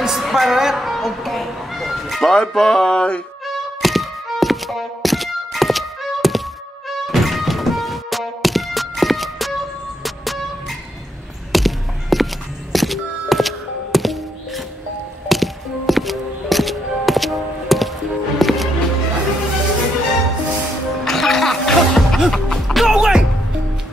Nice parrot. Okay. Bye-bye.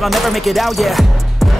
That I'll never make it out, yeah.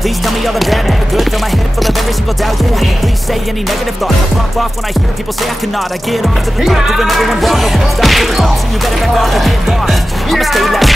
Please tell me all the bad, never good, fill my head full of every single doubt, yeah. Please say any negative thoughts, I pop off when I hear people say I cannot. I get off to the thought, doing everyone wrong, I won't stop till it comes, and you better back off or get lost. I'ma stay loud,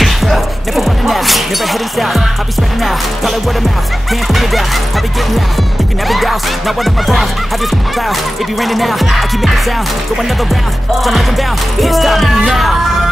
never running out, never heading south. I'll be spreading out, call it word of mouth, can't put it out, I'll be getting loud. You can it douse, not what I'm about. Have your cloud, it be raining now. I keep making sound, go another round, so I'm never bound, can't stop me now.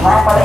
Please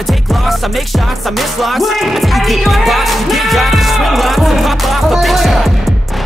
I take loss, I make shots, I miss lots. I take you get boxed, you get yachts, you swing lots, and pop off a big shot.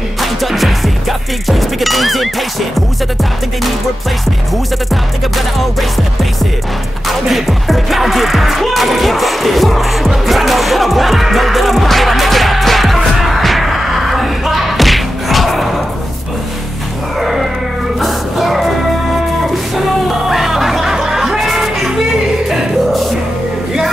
I ain't done chasing, got big dreams, bigger things, impatient. Who's at the top think they need replacement? Who's at the top think I'm gonna erase them? Face it, I don't give up, quick, I don't give up, I don't give up this. Cause I know that I want it, know that I'm on it,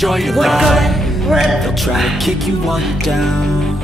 Enjoy your life They'll try to kick you while you're down.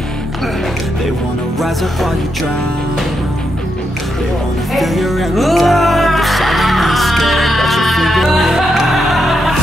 They wanna rise up while you drown. They wanna fill your every doubt They're silently scared that you'll figure it out.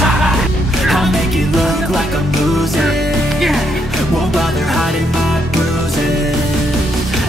I'll make it look like I'm losing Won't bother hiding my bruises.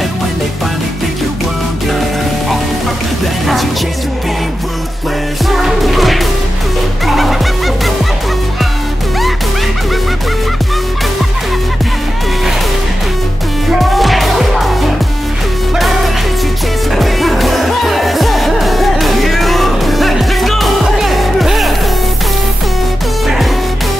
And when they finally think you're wounded Then it's your chance to be ruthless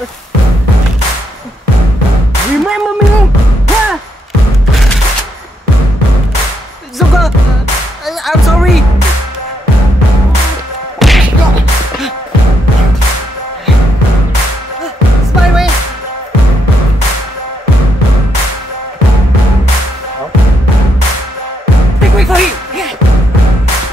with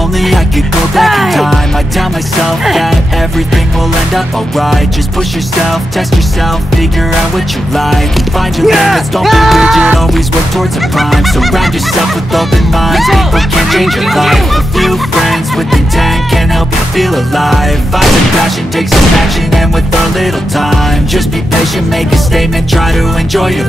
only I could go back in time. I'd tell myself that everything will end up alright. Just push yourself, test yourself, figure out what you like And find your limits, don't be ah! rigid, always work towards a prime. Surround yourself with open minds, people can change your life. A few friends with intent can help you feel alive. Find the passion, take some action, and with a little time Just be patient, make a statement, try to enjoy your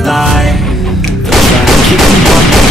life. They'll try to keep you on the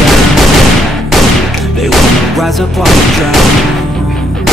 they wanna rise up while you drown.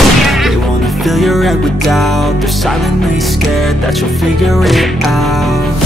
They wanna fill your head with doubt. They're silently scared that you'll figure it out.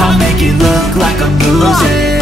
I'll make it look like I'm losing.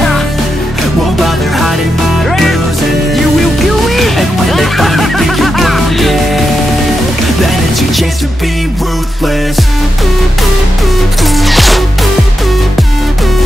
Won't bother hiding my bruises. You will kill me And when they finally think you're wounded Then it's your chance to be ruthless.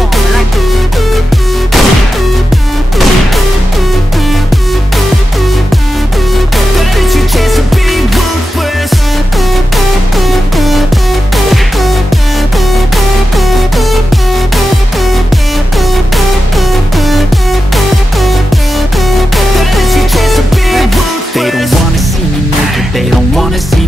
Oh, but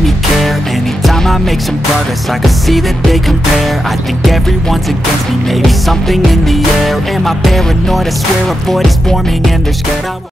me care. Anytime I make some progress, I can see that they compare. I think everyone's against me, maybe something in the air. Am I paranoid? I swear a void is forming and they're scared I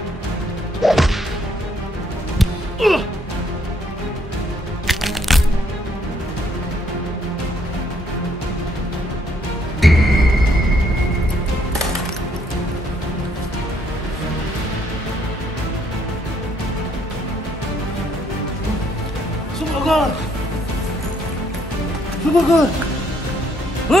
パパうわ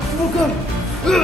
パパがうわ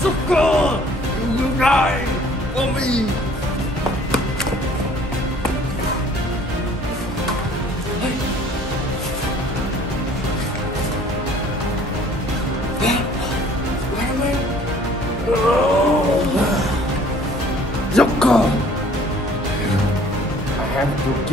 そっかうらいおめえ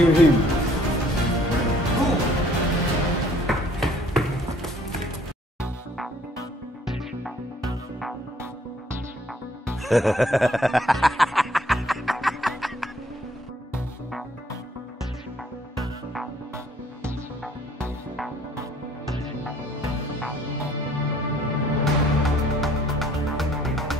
kill him. Ha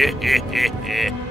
Yeah.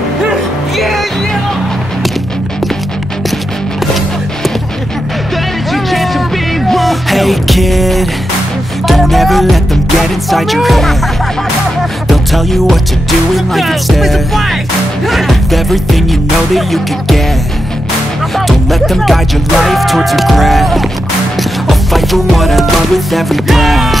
Every breath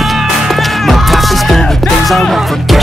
My past is filled with things I won't forget.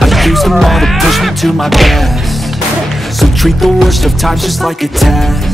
I use them all to push me to my best. So treat the worst of times just like a test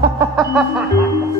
哈哈哈哈哈哈。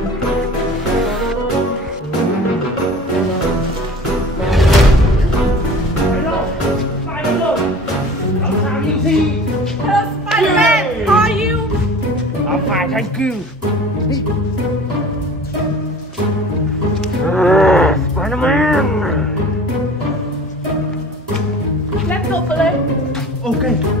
更多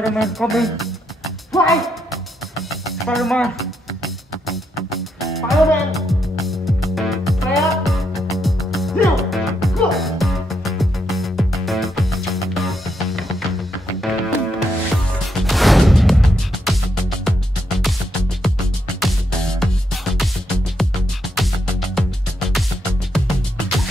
Spider-Man coming.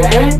What?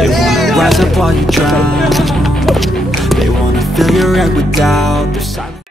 they wanna rise up while you drown. They wanna fill your head with doubt. They're silent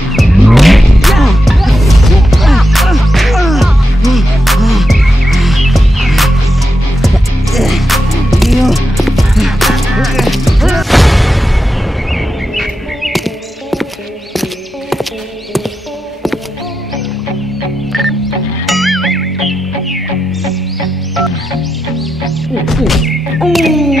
uh, uh, uh.